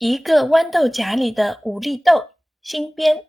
一个豌豆荚里的五粒豆新编，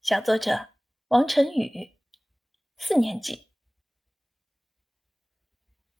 小作者王晨宇，四年级。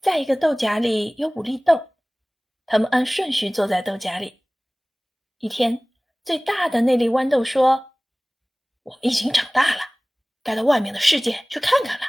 在一个豆荚里有五粒豆，它们按顺序坐在豆荚里。一天，最大的那粒豌豆说：“我们已经长大了，该到外面的世界去看看了。”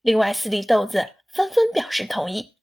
另外四粒豆子纷纷表示同意。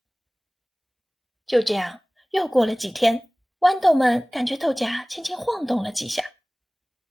就这样。又过了几天，豌豆们感觉豆荚轻轻晃动了几下，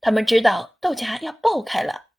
他们知道豆荚要爆开了，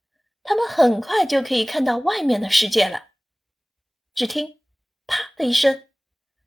他们很快就可以看到外面的世界了。只听“啪”的一声，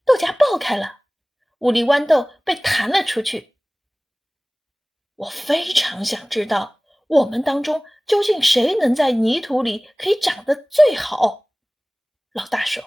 豆荚爆开了，五粒豌豆被弹了出去。我非常想知道，我们当中究竟谁能在泥土里可以长得最好。老大说：“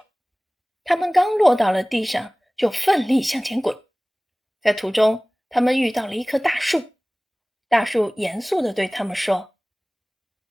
他们刚落到了地上。”就奋力向前滚，在途中，他们遇到了一棵大树。大树严肃地对他们说：“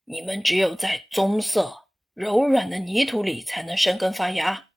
你们只有在棕色、柔软的泥土里才能生根发芽，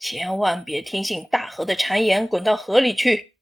千万别听信大河的谗言，滚到河里去。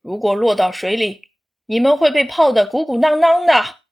如果落到水里，你们会被泡得鼓鼓囊囊的。”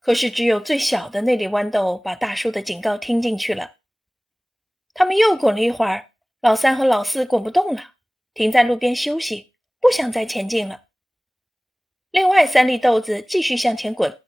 可是，只有最小的那粒豌豆把大树的警告听进去了。他们又滚了一会儿。老三和老四滚不动了，停在路边休息，不想再前进了。另外三粒豆子继续向前滚。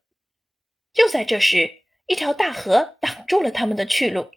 就在这时，一条大河挡住了他们的去路。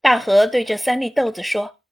大河对着三粒豆子说：“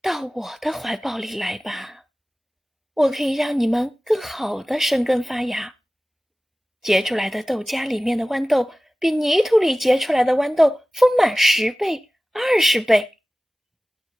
到我的怀抱里来吧，我可以让你们更好的生根发芽。结出来的豆荚里面的豌豆，比泥土里结出来的豌豆丰满十倍、二十倍。”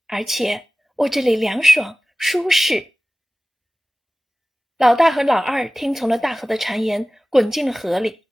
而且我这里凉爽舒适。老大和老二听从了大河的谗言，滚进了河里。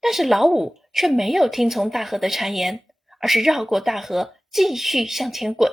但是老五却没有听从大河的谗言，而是绕过大河，继续向前滚。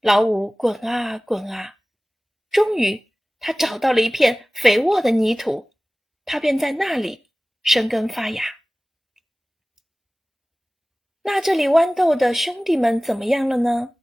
老五滚啊滚啊，终于他找到了一片肥沃的泥土，他便在那里生根发芽。那这里豌豆的兄弟们怎么样了呢？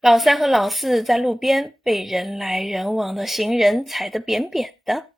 老三和老四在路边被人来人往的行人踩得扁扁的。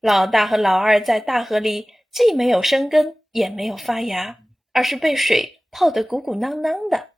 老大和老二在大河里既没有生根，也没有发芽，而是被水泡得鼓鼓囊囊的。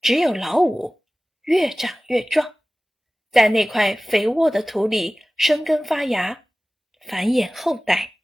只有老五越长越壮，在那块肥沃的土里生根发芽，繁衍后代。